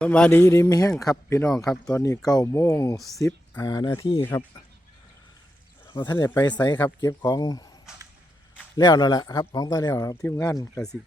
สวัสดีดีไม่แห้งครับพี่น้องครับ ตอนนี้เก้าโมงสิบหานาทีครับเราท่านได้ไปใส่ครับ เก็บของแล้วแล้วล่ะครับ ของตาแล้วครับทีมงานกสิ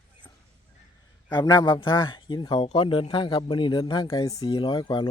อาบน้ำอาบท่ากินเขาก้อนเดินทางครับวันนี้เดินทางไกลสี่ร้อยกว่าโล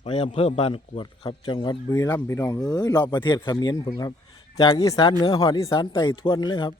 ไปอำเภอบ้านกวดครับ จังหวัดบุรีรัมย์พี่น้องเอ้ยเลาะประเทศเขมรผมครับ จากอีสานเหนือหอดอีสานใต้ทวนเลยครับ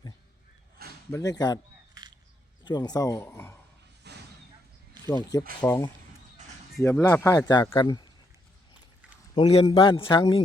บรรยากาศช่วงเศร้า ช่วงเก็บของเสียมล่าผ้าจากกัน โรงเรียนบ้านช้างมิ่ง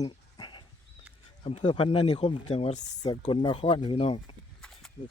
อำเภอพันนานิคม จังหวัดสกลนครพี่น้อง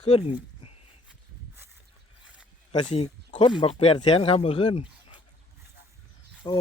ขึ้นกระสีค้นบักแปดแสนครับเมื่อขึ้น โอ้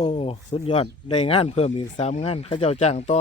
สุดยอด ได้งานเพิ่มอีกสามงานเขาเจ้าจ้างต่อ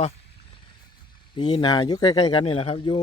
ปีหนาอยู่ใกล้ๆกันนี่แหละครับอยู่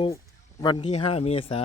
วันที่ห้าเมษา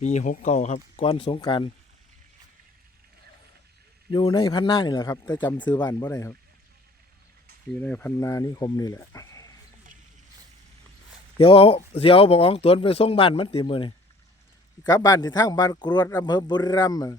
ปีหกเก้าครับ ก่อนสงการ อยู่ในพันนานี่แหละครับ แต่จำซื้อบ้านบ่ได้ครับ อยู่ในพันนานิคมนี่แหละ เดี๋ยวเอาเสียวบอกอองตวนไปส่งบ้านมันตีมือนี่กลับบ้านที่ทางบ้านกรวดอำเภอบุรีรัมย์อะ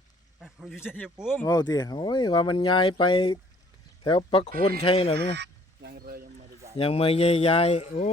อยู่ชัยภูมิโอ้ทีโอ้ยว่ามันย้ายไป แถวประโคนชัยเหรอเนี่ยยังเรือยังไม่ได้ย้ายยังไม่ย้ายย้ายโอ้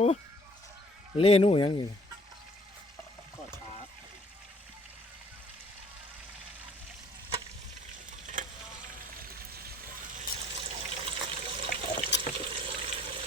เล่นู่ยังอยู่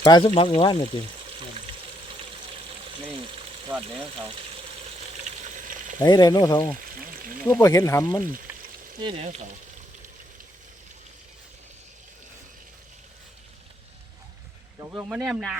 ปลาสมัครอยู่ว่านนี่ทีนี่ทอดเนื้อเขาไอ้ไรโน่เท่าก็พอเห็นหำมัน นี่เนื้อเขาเจ้าเพิ่งมาแนมหนา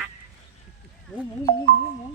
หมูหมูหมูหมูหมู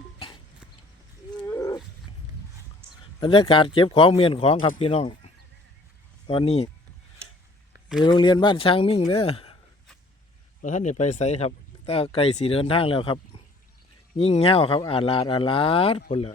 บรรยากาศเก็บของเมียนของครับพี่น้อง ตอนนี้อยู่โรงเรียนบ้านช้างมิ่งเด้อเราท่านได้ไปใส่ครับ ตาไก่สีเดินทางแล้วครับ ยิ่งเง่าครับ อาลาดอาลาดพุ่นละ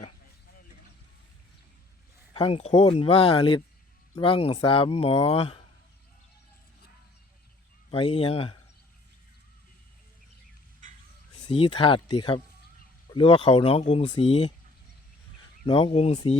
พังโค่นว่าลิดว่างสามหมอ ไปอยังสีถาดติครับ หรือว่าเขาน้องกรุงศรีน้องกรุงศรี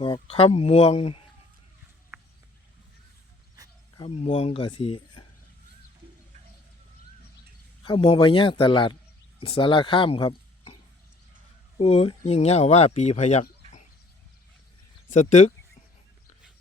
ออกข้ามม่วงข้ามม่วงก็สิ ข้ามม่วงไปย่างตลาดสารข้ามครับโอ้ยยิ่งเงาว่าปีพยัก สตึก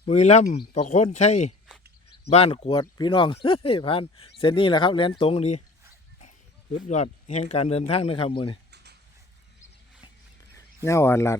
บุรีรัมประโคนใชัยบ้านกวดพี่น้องเฮ้ยผ่านเส้นนี้แหละครับแลนตรงดีสุดยอดแห่งการเดินทางนะครับมือนี้เงาอันลัด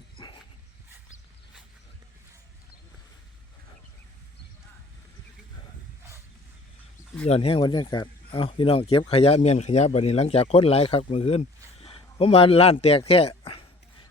ย้อนแห้งบรรยากาศ เอาพี่น้องเก็บขยะเมียนขยะบัดนี้หลังจากคนหลายครับเมื่อคืนผมมาล้านแตกแค่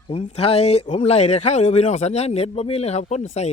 ผมไทยผมไล่ได้ข้าวเดียวพี่น้องสัญญาณเน็ตบ่มีเลยครับคนใส่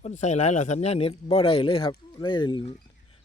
คนใส่หลายหล่ะสัญญาณเน็ตบ่ได้เลยครับเลย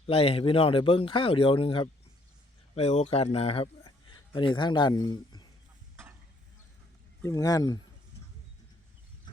ไล่ให้พี่น้องได้เบิ่งข้าวเดียวหนึงครับไว้โอกาสหน้าครับอันนี้ทางด้านทีมงาน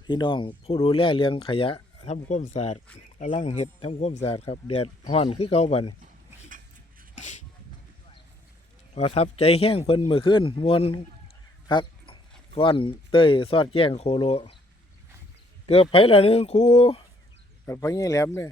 พี่น้องผู้ดูแลเรื่องขยะทำความสะอาดกำลังเฮ็ดทำความสะอาดครับแดดฮ้อนคือเก่าบันี้ ประทับใจแห้งเพิ่นมื่อคืนมวนคักฟ้อนเต้ยซอดแจ้งโคโล เกือบไผละนึงครูกับไผยี่แหลมเนี่ย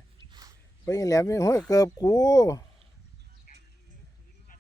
ไผยี่แหลมนี่ห้ยเกือบกู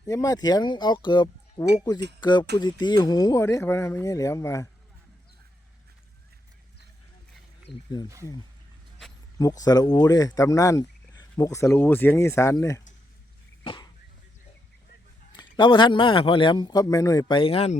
ยังมาเถียงเอาเกือบกูกูสิเกือบกูสิตีหูเอาเด้พะนะไผยี่แหลมมามุกสระอูเด้ตำนานมุกสระอูเสียงอีสานเนี่ย แล้วมาท่านมาพอแหลมก็แม่นุ่ยไปงาน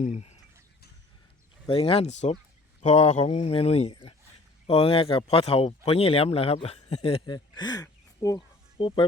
ไปงานศพพอของแม่นุ้ยก็ไงกับพอเฒ่าพ่อยี่แหลมแหละครับผู้ผู้ไป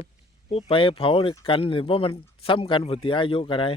ผู้ไปเผากันนี่ว่ามันซ้ำกันผุติอายุก็ได้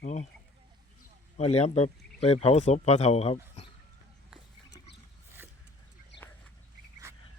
เอาพ่อแหลมไปไปเผาศพพอเฒ่าครับ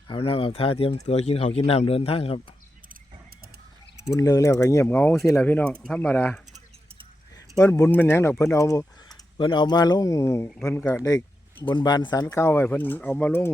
เอาน้ำเอาท่าเตรียมตัวกินของกินน้ำเดินทางครับ บุญเลิกแล้วก็เงียบเงาสิแหละพี่น้องธรรมดาเพิ่นบุญมันหยังดอกเพิ่นเอาเพิ่นเอามาลงเพิ่นก็ได้บนบานสารเก้าไว้เพิ่นเอามาลง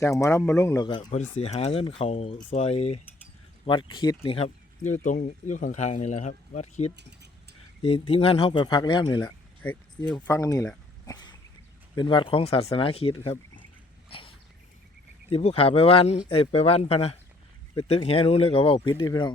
จ้างมารับมาลงแล้วก็เพิ่นสิหาเงินเขาซอยวัดคิดนี่ครับอยู่ตรงอยู่ข้างๆนี่แหละครับ วัดคิดที่ทีมงานเฮาไปพักแรมนี่แหละไอ้ยู่ฟังนี่แหละ เป็นวัดของศาสนาคิดครับ ที่ผู้ขาไปว่านเอ้ไปว่านพะนะไปตึกแหนูเลยก็ว้าผิดดิพี่น้อง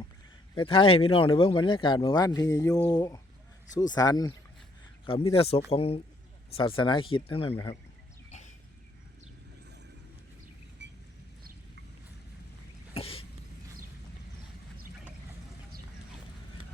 ไปถ่ายให้พี่น้องได้เบิ่งบรรยากาศเมื่อวานที่อยู่สุสานกับมิตรศพของศาสนาคิดทั้งนั้นนะครับ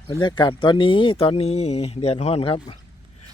บรรยากาศตอนนี้ตอนนี้แดดร้อนครับ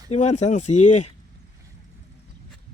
ที่บ้านสังสี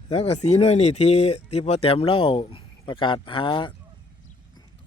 สังกะสีน่วยนี่ที่ที่พอแต้มเล่าประกาศหา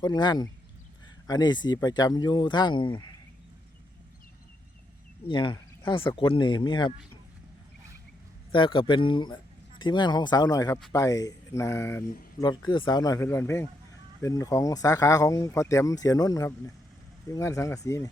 คนงาน อันนี้สีประจำอยู่ทั้งเนี่ยทั้งสกลนี่มีครับ แต่ก็เป็นทีมงานของสาวหน่อยครับ ไปนารถคือสาวหน่อยเป็นวันเพ่งเป็นของสาขาของพอแต้มเสียนนท์ครับทีมงานสังกะสีนี่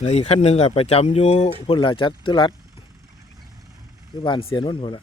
แล้วอีกขั้นหนึ่งก็ประจำอยู่พุ่นละจัดตุรัดที่บ้านเสียนนท์พุ่นละ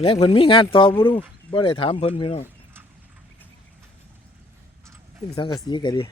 แรงเพิ่นมีงานต่อบ่รู้บ่ได้ถามเพิ่นพี่น้องขึ้นสังกะสีก็ดี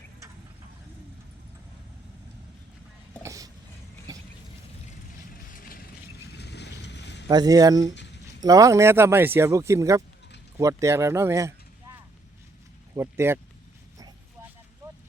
ตาเสียนระวังแหน่ถ้าไม่เสียบลูกชิ้นครับขวดแตกแล้วเนาะแม่ขวดแตก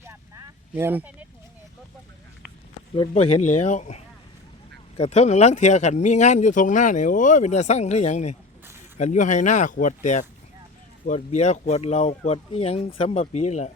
เหยียบนะเมียนใส่ในถุงเนี่ยรถบ่เห็นรถบ่เห็นแล้วกระเทิงหลังเทียขันมีงานอยู่ทงหน้าเนี่ยโอ้ยเป็นตาสั่งคือหยังนี่ ขันอยู่ให้หน้าขวดแตก ขวดเบียร์ขวดเหล้าขวดอีหยังสัมบปีล่ะ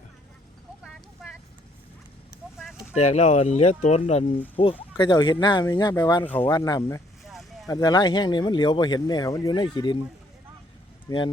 แตกแล้วอันเหลือต้นอันพวกเขาเจ้าเห็นหน้าไม่ย่าไปว่านเขาว่านน้ำนะอันตรายแห้งนี่มันเหลียวบ่เห็นเนี่ครับมันอยู่ในขี้ดินเมียน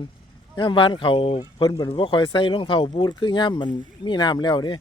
ย่ามบ้านเขาเพิ่นเพิ่นบ่าคอยใส่รองเท้าบูทคือย่ามมันมีน้ำแล้วเด้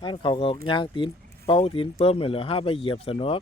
บ้านเขาก็ย่างตีนเป้าตีนเปิ้มเลยเหรอห้าไปเหยียบสนอก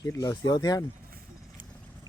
คิดเราเสียวแท้น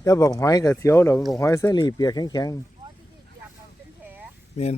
แล้วบอกหอยกับเสียวเราบอกหอยเสื้อรีเปียกแข็งพอที่นี่เหยียบมันเป็นแผลๆเมียน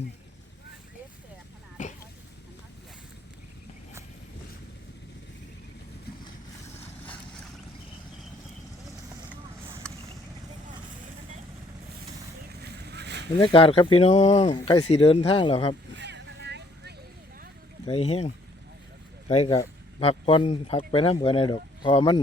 เล็บแสบขนาดนี้บรรยากาศครับพี่น้องใกล้สีเดินทางแล้วครับไกลแห้งไกลกับพักผ่อนพักไปน้ำเบื่อในดอกพอมัน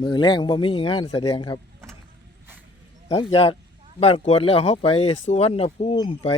มือแรงบ่มีงานแสดงครับห ลังจากบ้านกวดแล้วเขาไปสุวรรณภูมิไป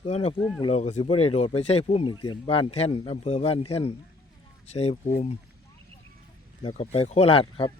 สุวรรณภูมิเราก็สิบ่ได้โดดไปใช้ภูมิอีกเตียมบ้านแท่นอำเภอบ้านแท่นชัยภูมิ แล้วก็ไปโคราชครับ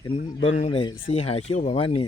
เห็นเบิ้งเลยสีหายคิ้วประมาณนี้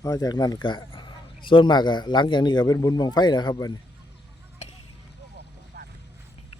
พอจากนั้นก็ส่วนมากก็หลังจากนี้ก็เป็นบุญบังไฟแล้วครับวันนี้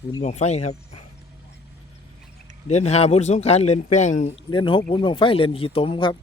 บุญบังไฟครับ เดือนหาบุญสงการเล่นแป้งเดือนหกบุญบังไฟเล่นขี้ตมครับ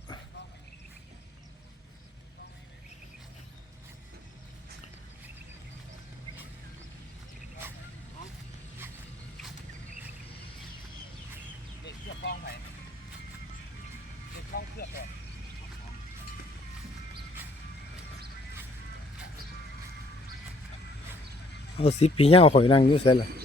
เอาสิพี่เงาข่อยนั่งอยู่เสร็จละ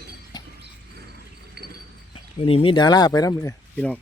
วันนี้มีดาราไปน้ำเลยพี่น้อง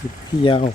สิบพี่ยาว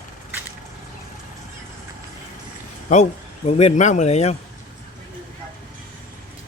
เอาบงเวียนมากเมื่อไหร่ยัง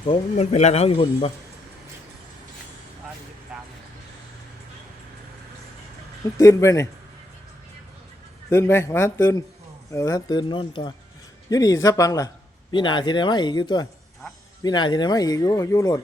โอ้มันเป็นรัดเขาอยู่คนปะอ่านติดตามมันตื่นไปเนี่ยตื่นไปว่าท่านตื่นเออท่านตื่นนอนต่ออยู่นี่สะปังล่ะพี่นาสิได้มาอีกอยู่ตัวพี่นาสิได้มาอีกอยู่อยู่รถ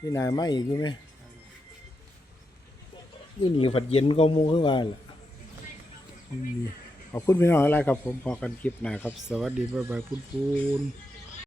พี่นามาอีกอยู่ไหมอ ยี่นี่ผัดเย็นก็มูขึ้นมาล่ะขอบคุณพี่น้องอะไรครับ ผมพอกันคลิปหน้าครับ สวัสดีบ๊ายบายพุ้นปุน